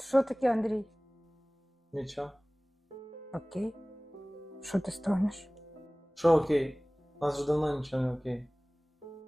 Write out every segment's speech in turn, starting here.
Що таке, Андрій? Нічого. Окей. Що ти стогнеш? Що окей? У нас вже давно нічого не окей.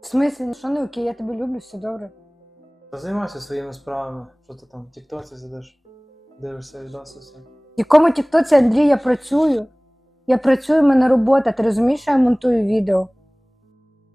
В смислі, що не окей, я тебе люблю, все добре. Та займайся своїми справами. Що ти там, в тіктоці сидиш, дивишся відоси все. В якому тіктоці, Андрій, я працюю? Я працюю, в мене робота. Ти розумієш, що я монтую відео?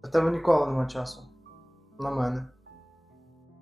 У тебе ніколи нема часу. На мене.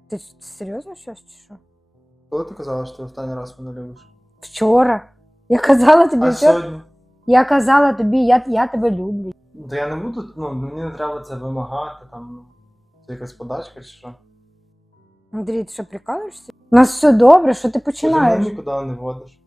Ти, серйозно щось чи що? Коли ти казала, що ти останній раз мене любиш? Вчора. Я казала тобі А вчора. сьогодні? Я казала тобі, я, я тебе люблю. Та я не буду, ну, мені не треба це вимагати, там, ну, це якась подачка чи що. Андрій, ти що прикалуєшся? У нас все добре, що ти Ти мене починаєш? нікуди не водиш.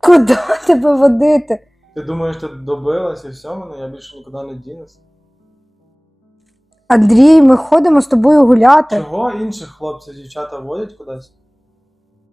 Куди тебе водити? Ти думаєш, ти добилась і все мене, я більше нікуди не дінусь. Андрій, ми ходимо з тобою гуляти. Чого інших хлопців, дівчата водять кудись?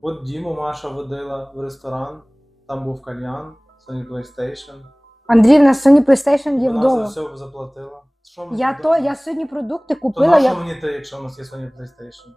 От Діму Маша водила в ресторан, там був кальян, Sony PlayStation. Андрій, в нас Sony PlayStation є Вона за вдома. все заплатила. Що ми Я тут то, я сьогодні продукти То купила. нащо Я... мені те, якщо у нас є Sony PlayStation?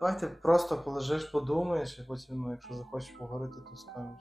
Давай ти просто полежиш, подумаєш, і потім, ну, якщо захочеш поговорити, то скажеш.